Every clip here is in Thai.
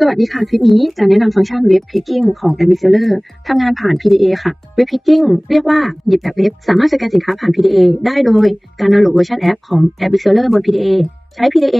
สวัสดีค่ะ คลิปนี้จะแนะนำฟังก์ชันเว็บพิกกิ้งของ a d m i s e l e r ทำงานผ่าน PDA ค่ะ เว็บพิกกิ้งเรียกว่าหยิบแบบเว็บ สามารถสแกนสินค้าผ่าน PDA ได้โดยการดาวน์โหลดเวอร์ชันแอปของ a d m i s e l e r บน PDA ใช้ PDA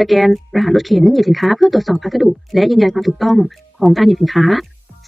สแกนรหัสรถเข็นหยิบสินค้าเพื่อตรวจสอบพัสดุ และยืนยันความถูกต้องของการหยิบสินค้า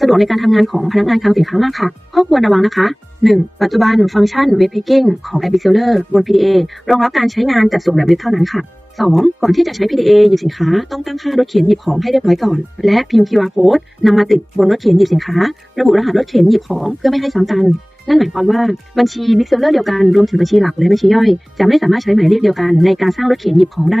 สะดวกในการทำงานของพนักงานคลังสินค้ามากค่ะ ข้อควรระวังนะคะ 1. ปัจจุบันฟังก์ชันเว็บ Picking ของ a d m i s e l e r บน PDA รองรับการใช้งานจัดส่งแบบเว็บเท่านั้นค่ะ 2. ก่อนที่จะใช้ PDA หยิบสินค้าต้องตั้งค่ารถเข็นหยิบของให้เรียบร้อยก่อน และพิมพ์ QR code นำมาติดบนรถเข็นหยิบสินค้า ระบุรหัสรถเข็นหยิบของเพื่อไม่ให้ซ้ำกันนั่นหมายความว่าบัญชี Big Seller เดียวกันรวมถึงบัญชีหลักและบัญชีย่อย จะไม่สามารถใช้หมายเลขเดียวกันในการสร้างรถเข็นหยิบของได้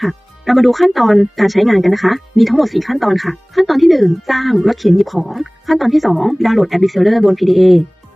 ค่ะ เรามาดูขั้นตอนการใช้งานกันนะคะ มีทั้งหมด 4 ขั้นตอนค่ะ ขั้นตอนที่ 1 สร้างรถเข็นหยิบของ ขั้นตอนที่ 2 ดาวน์โหลดแอป Big Seller บน PDA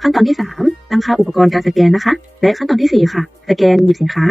ขั้นตอนที่ 3 ตั้งค่าอุปกรณ์การสแกนนะคะ และขั้นตอนที่ 4 ค่ะ สแกนหยิบสินค้า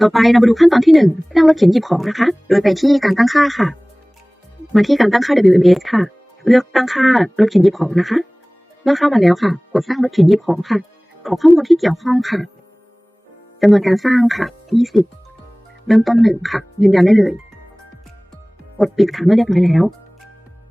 ต่อไปเรามาดูขั้นตอนที่1ตั้งรถเข็นหยิบของนะคะ โดยไปที่การตั้งค่าค่ะ มาที่การตั้งค่า WMS ค่ะ เลือกตั้งค่ารถเข็นหยิบของนะคะ เมื่อเข้ามาแล้วค่ะ กดสร้างรถเข็นหยิบของค่ะ กรอกข้อมูลที่เกี่ยวข้องค่ะจำนวนการสร้างค่ะ 20 เริ่มต้นหนึ่งค่ะ ยืนยันได้เลย กดปิดค่ะเมื่อเรียบร้อยแล้ว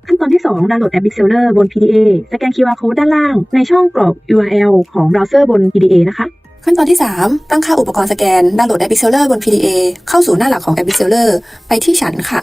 ขั้นตอนที่ 2 ดาวน์โหลดแอป Big Seller บน PDA สแกน QR Code ด้านล่าง ในช่องกรอก URL ของเบราว์เซอร์บน PDA นะคะขั้นตอนที่ 3 ตั้งค่าอุปกรณ์สแกนดาวน์โหลดแอป Big Seller บน PDA เข้าสู่หน้าหลักของแอป Big Seller ไปที่ฉันค่ะ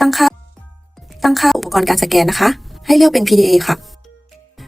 ตั้งค่า ตั้งค่าอุปกรณ์การสแกนนะคะ ให้เลือกเป็น PDA ค่ะ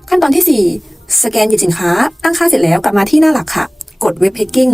ขั้นตอนที่ 4 สแกนหยิบสินค้า ตั้งค่าเสร็จแล้วกลับมาที่หน้าหลักค่ะ กด Web Picking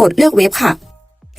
กดเลือกเว็บค่ะ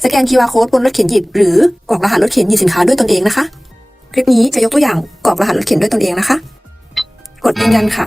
สแกน QR Code บนรถเข็นหยิบหรือกรอกรหัสรถเข็นหยิบสินค้าด้วยตนเองนะคะ คลิปนี้จะยกตัวอย่างกรอกรหัสรถเข็นด้วยตนเองนะคะ กดยืนยันค่ะ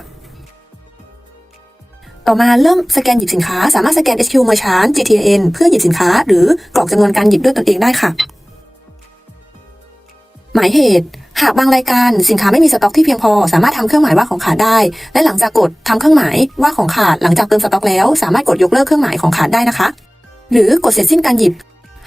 ต่อมาเริ่มสแกนหยิบสินค้า สามารถสแกน SQ Merchant GTN เพื่อหยิบสินค้า หรือกรอกจำนวนการหยิบด้วยตนเองได้ค่ะ หมายเหตุหากบางรายการสินค้าไม่มีสต็อกที่เพียงพอ สามารถทำเครื่องหมายว่าของขาดได้ และหลังจากกดทำเครื่องหมายว่าของขาดหลังจากเติมสต็อกแล้ว สามารถกดยกเลิกเครื่องหมายของขาดได้นะคะ หรือกดเสร็จสิ้นการหยิบ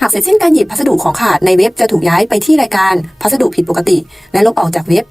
หากเสร็จสิ้นการหยิบพัสดุของขาดในเว็บจะถูกย้ายไปที่รายการพัสดุผิดปกติ และลบออกจากเว็บ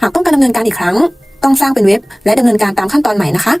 หากต้องการดำเนินการอีกครั้ง ต้องสร้างเป็นเว็บ และดำเนินการตามขั้นตอนใหม่นะคะ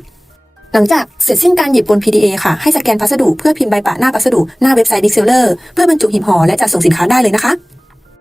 หลังจากเสร็จสิ้นการหยิบบน PDA ค่ะ ให้สแกนพัสดุเพื่อพิมพ์ใบปะหน้าพัสดุหน้าเว็บไซต์ Big Seller เพื่อบรรจุหีบห่อและจัดส่งสินค้าได้เลยนะคะ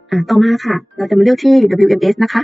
อ่าต่อมาค่ะ เราจะมาเลือกที่ WMS นะคะ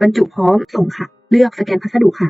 บรรจุพร้อมส่งค่ะ เลือกสแกนพัสดุค่ะ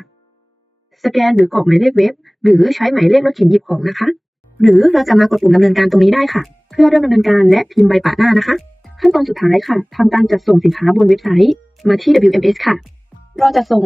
สแกนหรือกรอกหมายเลขเว็บ หรือใช้หมายเลขรถเข็นหยิบของนะคะ หรือเราจะมากดปุ่มดำเนินการตรงนี้ได้ค่ะ พื่อเริ่มดำเนินการและพิมพ์ใบปะหน้านะคะ ขั้นตอนสุดท้ายค่ะทำการจัดส่งสินค้าบนเว็บไซต์มาที่ WMS ค่ะรอจัดส่ง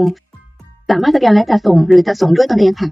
สามารถสแกนและจัดส่งหรือจัดส่งด้วยตนเองค่ะ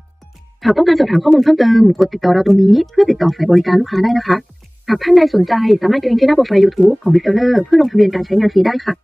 หากต้องการสอบถามข้อมูลเพิ่มเติมกดติดต่อเราตรงนี้เพื่อติดต่อฝ่ายบริการลูกค้าได้นะคะหากท่านใดสนใจสามารถกดลิงก์ที่หน้าโปรไฟล์ YouTube ของ Big Seller เพื่อลงทะเบียนการใช้งานฟรีได้ค่ะ